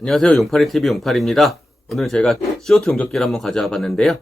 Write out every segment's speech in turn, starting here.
안녕하세요. 용팔이TV 용팔입니다. 오늘 제가 CO2 용접기를 한번 가져와 봤는데요.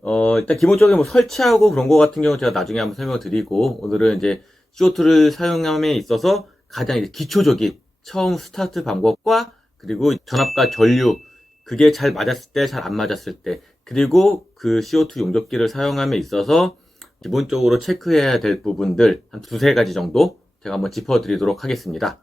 어, 일단 기본적으로 뭐 설치하고 그런 거 같은 경우는 제가 나중에 한번 설명을 드리고, 오늘은 이제 CO2를 사용함에 있어서 가장 이제 기초적인 처음 스타트 방법과 그리고 전압과 전류, 그게 잘 맞았을 때, 잘 안 맞았을 때, 그리고 그 CO2 용접기를 사용함에 있어서 기본적으로 체크해야 될 부분들 한 두세 가지 정도 제가 한번 짚어드리도록 하겠습니다.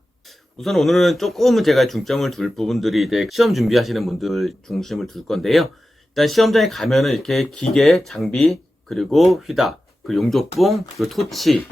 우선 오늘은 조금은 제가 중점을 둘 부분들이 이제 시험 준비하시는 분들 중심을 둘 건데요. 일단 시험장에 가면은 이렇게 기계, 장비, 그리고 휘다, 그리고 용접봉, 그리고 토치,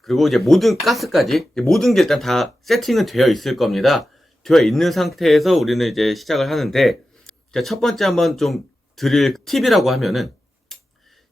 그리고 이제 모든 가스까지 모든 게 일단 다 세팅은 되어 있을 겁니다. 되어 있는 상태에서 우리는 이제 시작을 하는데 자, 첫 번째 한번 좀 드릴 팁이라고 하면은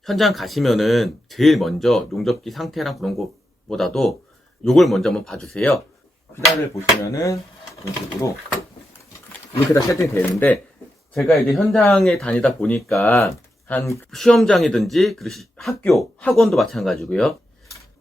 현장 가시면은 제일 먼저 용접기 상태랑 그런 것보다도 요걸 먼저 한번 봐주세요. 휘다를 보시면은 이런 식으로 이렇게 다 세팅되어 있는데 제가 이제 현장에 다니다 보니까 한 시험장이든지 그리고 시- 학교, 학원도 마찬가지고요.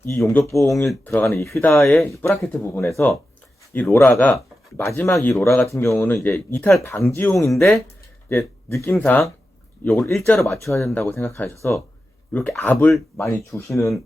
이 용접봉이 들어가는 이 휘다의 브라켓 부분에서 이 로라가 마지막 이 로라 같은 경우는 이제 이탈 방지용인데 이제 느낌상 이걸 일자로 맞춰야 된다고 생각하셔서 이렇게 압을 많이 주시는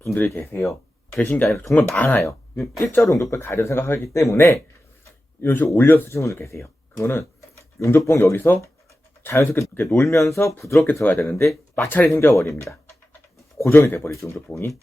분들이 계세요. 계신 게 아니라 정말 많아요. 일자로 용접봉 가려 생각하기 때문에 이런 식으로 올려 쓰시는 분들 계세요. 그거는 용접봉 여기서 자연스럽게 이렇게 놀면서 부드럽게 들어가야 되는데 마찰이 생겨버립니다. 고정이 돼버리죠, 용접봉이.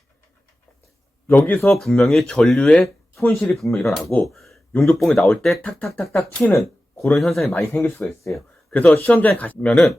여기서 분명히 전류의 손실이 분명히 일어나고 용접봉이 나올 때 탁탁탁탁 튀는 그런 현상이 많이 생길 수가 있어요. 그래서 시험장에 가면은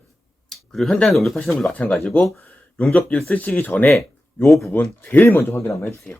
그리고 현장에서 용접하시는 분도 마찬가지고 용접기를 쓰시기 전에 요 부분 제일 먼저 확인 한번 해주세요.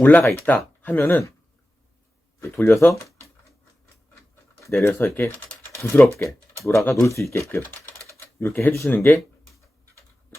올라가 있다 하면은 돌려서 내려서 이렇게 부드럽게 노라가 놀 수 있게끔 이렇게 해주시는 게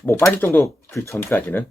뭐 빠질 정도 그 전까지는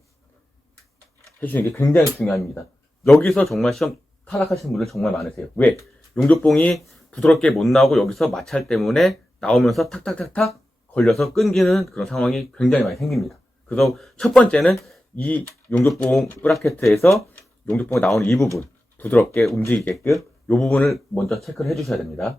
해주시는 게 굉장히 중요합니다. 여기서 정말 시험 탈락하시는 분들 정말 많으세요. 왜? 용접봉이 부드럽게 못 나오고 여기서 마찰 때문에 나오면서 탁탁탁탁 걸려서 끊기는 그런 상황이 굉장히 많이 생깁니다. 그래서 첫 번째는 이 용접봉 브라켓에서 용접봉이 나오는 이 부분 부드럽게 움직이게끔 이 부분을 먼저 체크를 해주셔야 됩니다.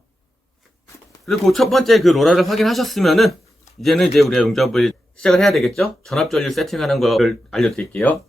그리고 첫 번째 그 로라를 확인하셨으면은 이제는 이제 우리가 용접을 시작을 해야 되겠죠? 전압 전류 세팅하는 걸 알려드릴게요.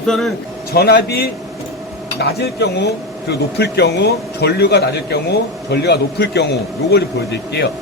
우선은 전압이 낮을 경우 그리고 높을 경우 전류가 낮을 경우 전류가 높을 경우 요걸 좀 보여드릴게요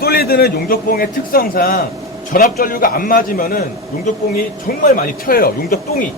솔리드는 용접봉의 특성상 전압 전류가 안 맞으면은 용접봉이 정말 많이 튀어요. 용접똥이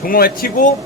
정말 많이 튀고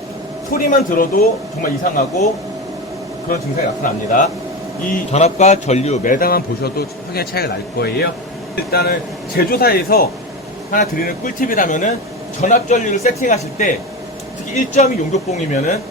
소리만 들어도 정말 이상하고 그런 증상이 나타납니다. 이 전압과 전류 매당만 보셔도 확연히 차이가 날 거예요. 일단은 제조사에서 하나 드리는 꿀팁이라면은 전압 전류를 세팅하실 때 특히 1.2 용접봉이면은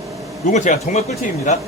요건 제가 정말 꿀팁입니다.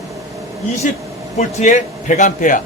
20볼트에 100A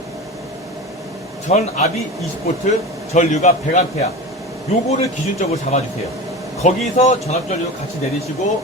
전압이 20볼트 전류가 100A 요거를 기준적으로 잡아주세요. 거기서 전압 전류 같이 내리시고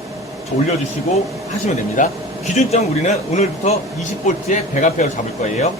올려주시고 하시면 됩니다. 기준점 우리는 오늘부터 20볼트에 100A로 잡을 거예요.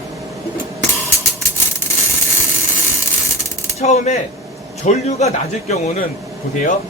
처음에 전류가 낮을 경우는 보세요.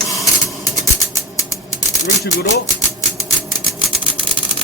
이런 식으로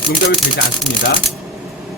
용접이 되지 않습니다.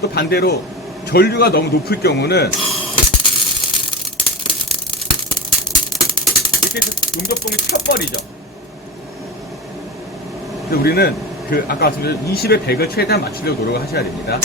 또 반대로 전류가 너무 높을 경우는 이렇게 용접봉이 켜버리죠. 근데 우리는 그 아까 말씀드린 20의 100을 최대한 맞추려고 노력을 하셔야 됩니다.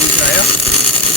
보이시나요?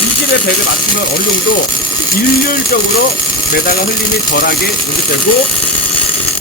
20의 100을 맞추면 어느 정도 일률적으로 매다가 흘림이 덜하게 용접되고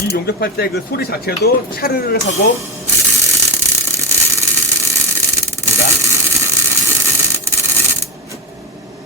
이 용접할 때 그 소리 자체도 차르르 하고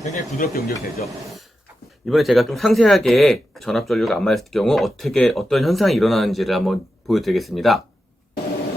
굉장히 부드럽게 용접되죠. 이번에 제가 좀 상세하게 전압 전류가 안 맞을 경우 어떻게 어떤 현상이 일어나는지를 한번 보여드리겠습니다.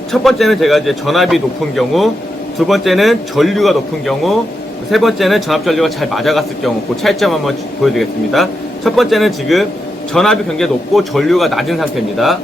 첫 번째는 제가 이제 전압이 높은 경우, 두 번째는 전류가 높은 경우, 세 번째는 전압 전류가 잘 맞아갔을 경우, 그 차이점 한번 보여드리겠습니다. 첫 번째는 지금 전압이 굉장히 높고 전류가 낮은 상태입니다.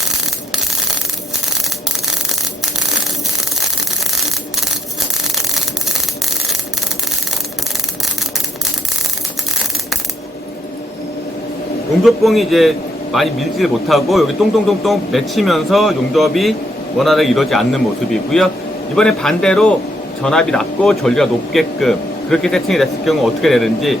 용접봉이 이제 많이 밀지 못하고 여기 똥똥똥똥 맺히면서 용접이 원활하게 이루어지지 않는 모습이고요. 이번에 반대로 전압이 낮고 전류가 높게끔 그렇게 세팅이 됐을 경우 어떻게 되는지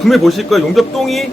분명히 보실 거예요. 용접똥이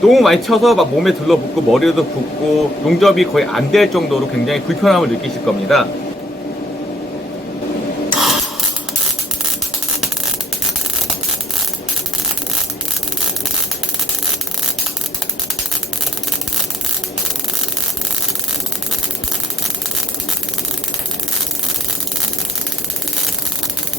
너무 많이 쳐서 막 몸에 들러붙고 머리에도 붓고 용접이 거의 안 될 정도로 굉장히 불편함을 느끼실 겁니다.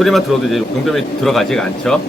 소리만 들어도 이제 용접이 들어가지가 않죠.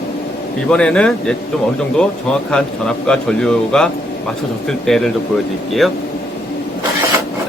이번에는 이제 좀 어느 정도 정확한 전압과 전류가 맞춰졌을 때를 좀 보여드릴게요.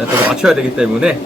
또 맞춰야 되기 때문에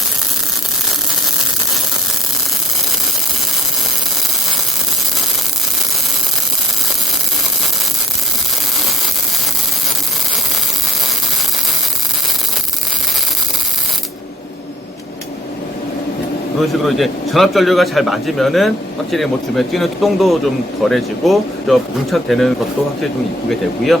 그런 식으로 이제 전압 전류가 잘 맞으면은 확실히 뭐 주변에 뛰는 똥도 좀 덜해지고 저 문착되는 것도 확실히 좀 이쁘게 되고요.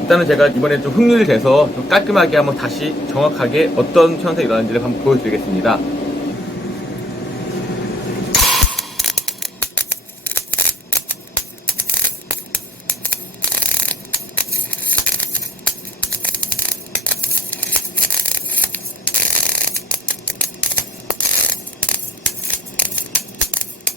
일단은 제가 이번에 좀 흥률이 돼서 좀 깔끔하게 한번 다시 정확하게 어떤 현상이 일어나는지를 한번 보여드리겠습니다.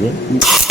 여기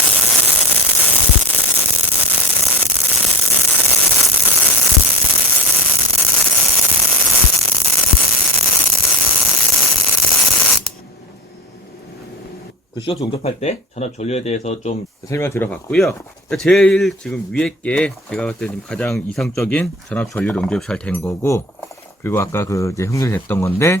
그 CO2 용접할 때 전압 전류에 대해서 좀 설명 들어봤고요. 제일 지금 위에 게 제가 봤을 때 가장 이상적인 전압 전류 용접이 잘 된 거고 그리고 아까 그 이제 흥률이 됐던 건데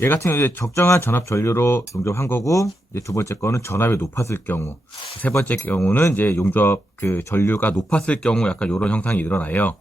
얘 같은 경우 이제 적정한 전압 전류로 용접한 거고 이제 두 번째 거는 전압이 높았을 경우 세 번째 경우는 이제 용접 그 전류가 높았을 경우 약간 이런 형상이 일어나요.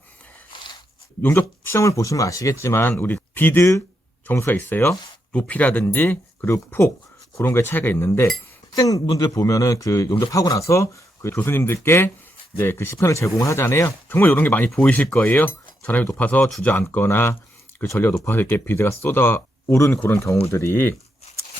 용접 시험을 보시면 아시겠지만 우리 비드 점수가 있어요. 높이라든지 그리고 폭 그런 거에 차이가 있는데 학생분들 보면은 그 용접하고 나서 그 교수님들께 이제 그 시편을 제공을 하잖아요. 정말 이런 게 많이 보이실 거예요. 전압이 높아서 주저앉거나 그 전류가 높아서 이렇게 비드가 쏟아 오른 그런 경우들이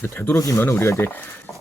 되도록이면 우리가 이제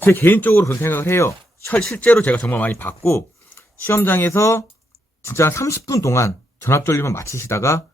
제 개인적으로 그런 생각을 해요. 실- 실제로 제가 정말 많이 봤고 시험장에서 진짜 한 30분 동안 전압 전류만 마치시다가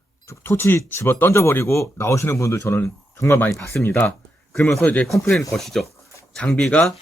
토치 집어 던져버리고 나오시는 분들 저는 정말 많이 봤습니다. 그러면서 이제 컴플레인 거시죠. 장비가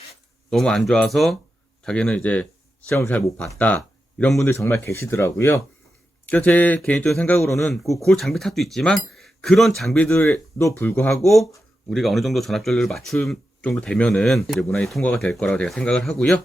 너무 안 좋아서 자기는 이제 시험을 잘 못 봤다. 이런 분들 정말 계시더라고요. 그래서 제 개인적인 생각으로는 그, 그 장비 탓도 있지만 그런 장비들도 불구하고 우리가 어느 정도 전압 전류를 맞춤 정도 되면은 이제 무난히 통과가 될 거라고 제가 생각을 하고요.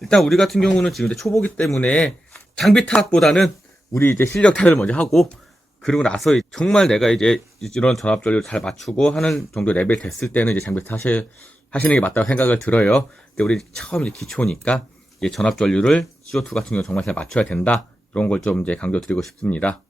일단 우리 같은 경우는 지금 이제 초보기 때문에 장비 탓보다는 우리 이제 실력 탓을 먼저 하고 그리고 나서 정말 내가 이제 이런 전압 전류를 잘 맞추고 하는 정도 레벨 됐을 때는 이제 장비 탓을 하시는 게 맞다고 생각을 들어요. 근데 우리 처음 이제 기초니까 이제 전압 전류를 CO2 같은 경우 정말 잘 맞춰야 된다. 그런 걸 좀 이제 강조드리고 싶습니다.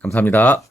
감사합니다.